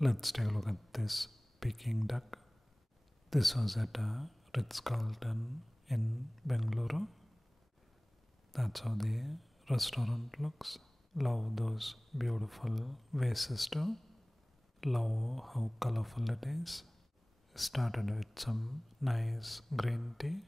Let's take a look at this Peking duck. This was at uh, a Ritz Carlton in Bengaluru. That's how the restaurant looks. Love those beautiful vases too. Love how colorful it is. Started with some nice green tea.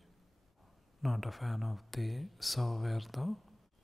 Not a fan of the silverware though.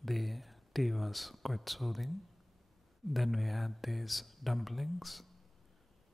The tea was quite soothing. Then we had these.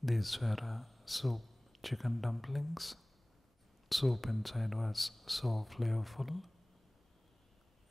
These were uh, soup chicken dumplings. Soup inside was so flavorful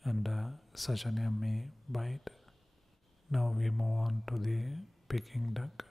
and uh, such an yummy bite. Now we move on to the Peking duck.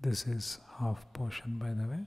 This is half portion by the way,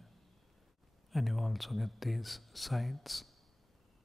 and you also get these sides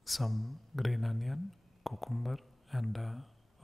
some green onion, cucumber, and a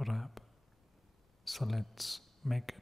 wrap. So let's make it.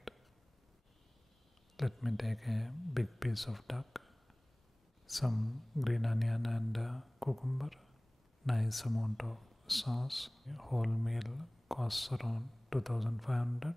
Let me take a big piece of duck, some green onion and cucumber, nice amount of sauce. Whole meal costs around 2500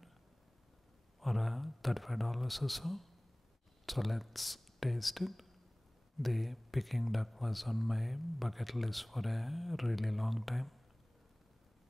or uh, $35 or so. So let's taste it. The Peking duck was on my bucket list for a really long time.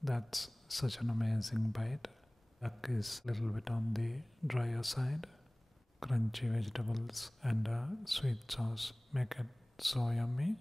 That's such an amazing bite. Duck is a little bit on the drier side. Crunchy vegetables and a sweet sauce make it so yummy.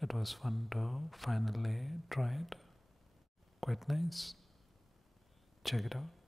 It was fun to finally try it. Quite nice. Check it out.